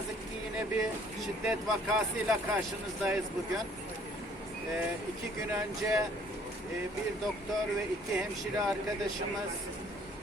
yazık ki yine bir şiddet vakasıyla karşınızdayız bugün. Ee, iki gün önce e, bir doktor ve iki hemşire arkadaşımız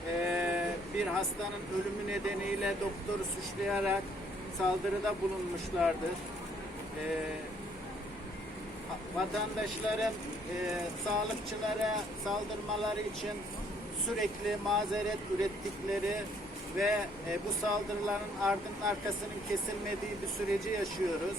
e, bir hastanın ölümü nedeniyle doktoru suçlayarak saldırıda bulunmuşlardır. Ee, vatandaşların e, sağlıkçılara saldırmaları için sürekli mazeret ürettikleri ve e, bu saldırıların ardının arkasının kesilmediği bir süreci yaşıyoruz.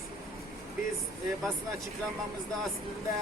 Biz e, basın açıklamamızda aslında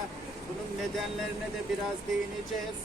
bunun nedenlerine de biraz değineceğiz.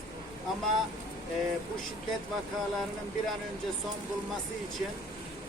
Ama e, bu şiddet vakalarının bir an önce son bulması için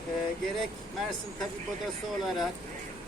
e, gerek Mersin Tabip Odası olarak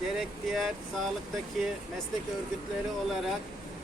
gerek diğer sağlıktaki meslek örgütleri olarak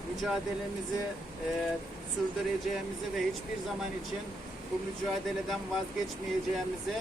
mücadelemizi e, sürdüreceğimizi ve hiçbir zaman için bu mücadeleden vazgeçmeyeceğimizi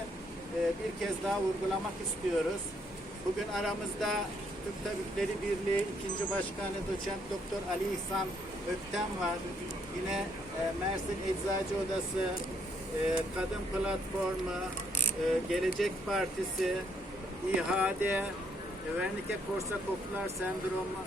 e, bir kez daha vurgulamak istiyoruz. Bugün aramızda Türk Tabipleri Birliği ikinci Başkanı Doçent Doktor Ali İhsan Ökten var. Yine e, Mersin Eczacı Odası, e, Kadın Platformu, Gelecek Partisi, İHAD, Vernike Korsa Kokular Sendromu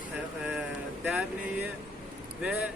Derneği ve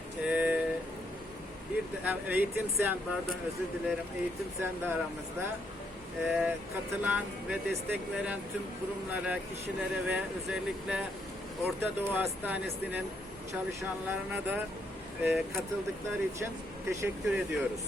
bir e, eğitim sen pardon özür dilerim eğitim sen de aramızda E, katılan ve destek veren tüm kurumlara, kişilere ve özellikle Orta Doğu Hastanesi'nin çalışanlarına da e, katıldıkları için teşekkür ediyoruz.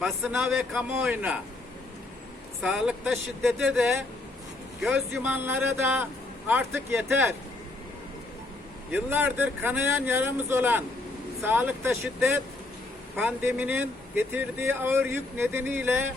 Basına ve kamuoyuna sağlıkta şiddete de göz yumanlara da artık yeter. Yıllardır kanayan yaramız olan sağlıkta şiddet pandeminin getirdiği ağır yük nedeniyle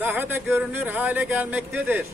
daha da görünür hale gelmektedir.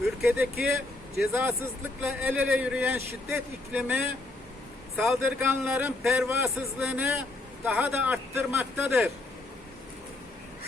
Ülkedeki cezasızlıkla el ele yürüyen şiddet iklimi saldırganların pervasızlığını daha da arttırmaktadır.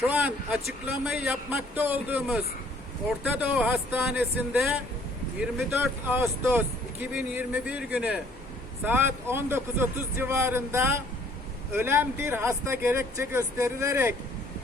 Şu an açıklamayı yapmakta olduğumuz Orta Doğu Hastanesi'nde 24 Ağustos 2021 günü saat 19.30 civarında ölen bir hasta gerekçe gösterilerek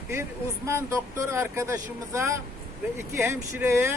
bir uzman doktor arkadaşımıza ve iki hemşireye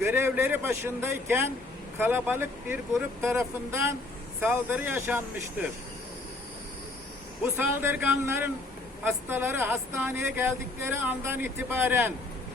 görevleri başındayken kalabalık bir grup tarafından saldırı yaşanmıştır. Bu saldırganların hastaları hastaneye geldikleri andan itibaren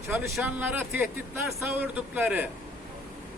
çalışanlara tehditler savurdukları,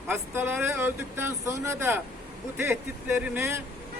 hastaları öldükten sonra da bu tehditlerini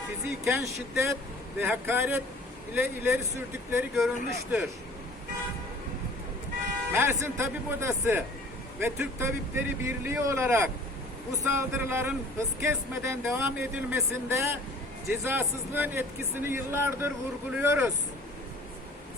fiziken şiddet ve hakaret ile ileri sürdükleri görülmüştür. Mersin Tabip Odası ve Türk Tabipleri Birliği olarak bu saldırıların hız kesmeden devam edilmesinde cezasızlığın etkisini yıllardır vurguluyoruz.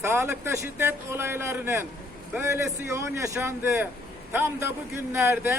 Sağlıkta şiddet olaylarının böylesi yoğun yaşandığı tam da bu günlerde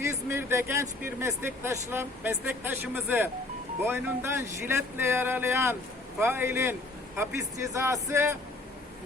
İzmir'de genç bir meslektaşla, meslektaşımızı boynundan jiletle yaralayan failin hapis cezası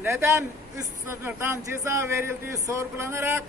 neden üst sınırdan ceza verildiği sorgulanarak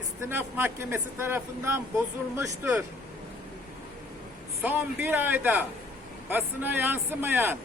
istinaf mahkemesi tarafından bozulmuştur. Son bir ayda basına yansımayan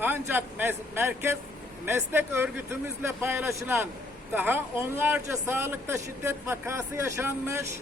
ancak mes- merkez meslek örgütümüzle paylaşılan daha onlarca sağlıkta şiddet vakası yaşanmış.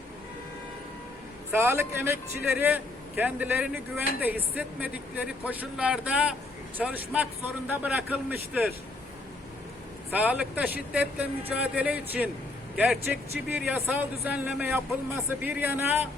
Sağlık emekçileri kendilerini güvende hissetmedikleri koşullarda çalışmak zorunda bırakılmıştır. Sağlıkta şiddetle mücadele için gerçekçi bir yasal düzenleme yapılması bir yana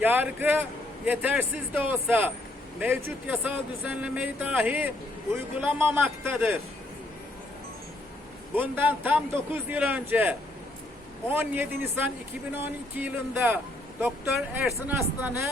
yargı yetersiz de olsa mevcut yasal düzenlemeyi dahi uygulamamaktadır. Bundan tam 9 yıl önce 17 Nisan 2012 yılında Doktor Ersin Aslan'ı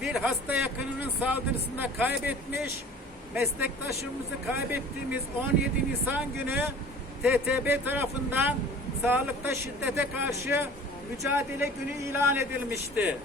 bir hasta yakınının saldırısında kaybetmiş, meslektaşımızı kaybettiğimiz 17 Nisan günü TTB tarafından sağlıkta şiddete karşı mücadele günü ilan edilmişti.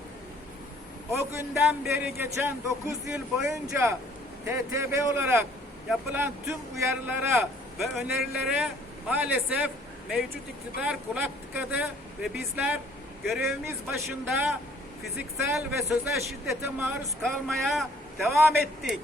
O günden beri geçen 9 yıl boyunca TTB olarak yapılan tüm uyarılara ve önerilere maalesef mevcut iktidar kulak tıkadı ve bizler görevimiz başında fiziksel ve sözel şiddete maruz kalmaya devam ettik.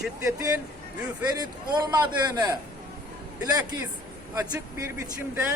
Şiddetin müferit olmadığını bilakis açık bir biçimde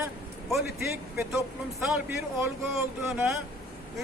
politik ve toplumsal bir olgu olduğunu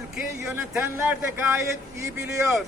ülkeyi yönetenler de gayet iyi biliyor.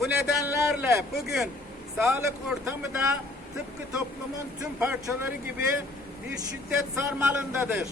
Bu nedenlerle bugün sağlık ortamı da tıpkı toplumun tüm parçaları gibi bir şiddet sarmalındadır.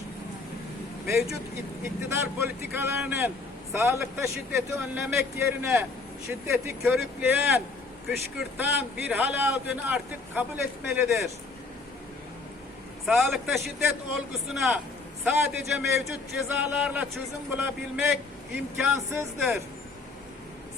Mevcut ik- iktidar politikalarının sağlıkta şiddeti önlemek yerine şiddeti körükleyen, kışkırtan bir hal aldığını artık kabul etmelidir. Sağlıkta şiddet olgusuna sadece mevcut cezalarla çözüm bulabilmek imkansızdır.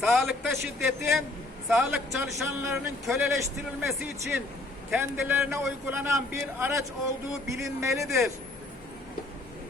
Sağlıkta şiddetin sağlık çalışanlarının köleleştirilmesi için kendilerine uygulanan bir araç olduğu bilinmelidir.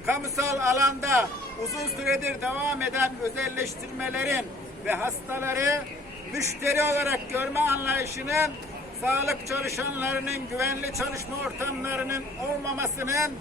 Kamusal alanda uzun süredir devam eden özelleştirmelerin ve hastaları müşteri olarak görme anlayışının sağlık çalışanlarının güvenli çalışma ortamlarının olmamasının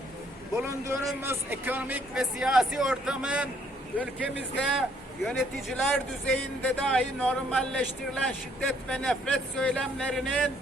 bulunduğumuz ekonomik ve siyasi ortamın ülkemizde yöneticiler düzeyinde dahi normalleştirilen şiddet ve nefret söylemlerinin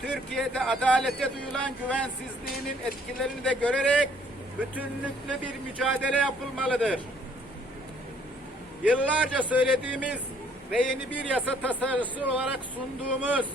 Türkiye'de adalete duyulan güvensizliğinin etkilerini de görerek bütünlüklü bir mücadele yapılmalıdır. Yıllarca söylediğimiz ve yeni bir yasa tasarısı olarak sunduğumuz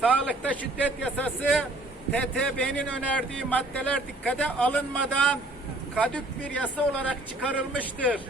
sağlıkta şiddet yasası TTB'nin önerdiği maddeler dikkate alınmadan kadük bir yasa olarak çıkarılmıştır.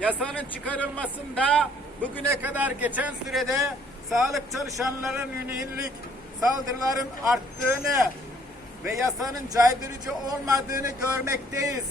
Yasanın çıkarılmasında bugüne kadar geçen sürede sağlık çalışanlarının yönelik saldırıların arttığını ve yasanın caydırıcı olmadığını görmekteyiz.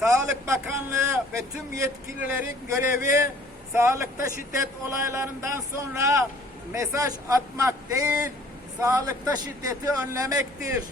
Sağlık Bakanlığı ve tüm yetkililerin görevi sağlıkta şiddet olaylarından sonra mesaj atmak değil, sağlıkta şiddeti önlemektir.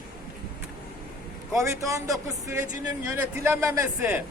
Covid-19 sürecinin yönetilememesi,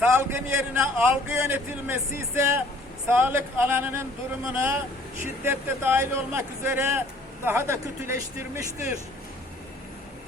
salgın yerine algı yönetilmesi ise sağlık alanının durumunu şiddetle dahil olmak üzere daha da kötüleştirmiştir.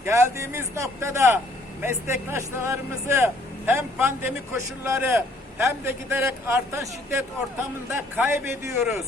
Geldiğimiz noktada meslektaşlarımızı hem pandemi koşulları hem de giderek artan şiddet ortamında kaybediyoruz.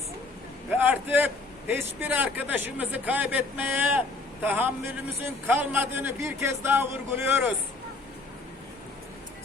Ve artık hiçbir arkadaşımızı kaybetmeye tahammülümüzün kalmadığını bir kez daha vurguluyoruz.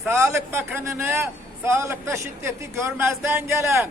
Sağlık Bakanı'nı sağlıkta şiddeti görmezden gelen,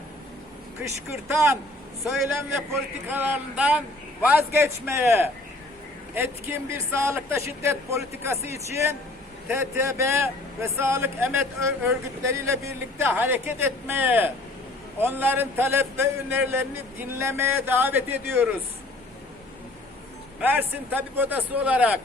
kışkırtan söylem ve politikalarından vazgeçmeye, etkin bir sağlıkta şiddet politikası için TTB ve sağlık emet örgütleriyle birlikte hareket etmeye, onların talep ve önerilerini dinlemeye davet ediyoruz. Mersin Tabip Odası olarak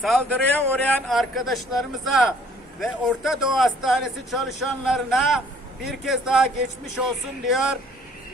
saldırıya uğrayan arkadaşlarımıza ve Orta Doğu Hastanesi çalışanlarına bir kez daha geçmiş olsun diyor.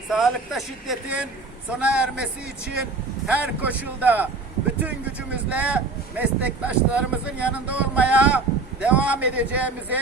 Sağlıkta şiddetin sona ermesi için her koşulda bütün gücümüzle meslektaşlarımızın yanında olmaya devam edeceğimizi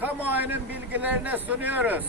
kamuoyunun bilgilerine sunuyoruz.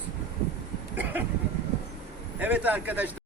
evet arkadaşlar.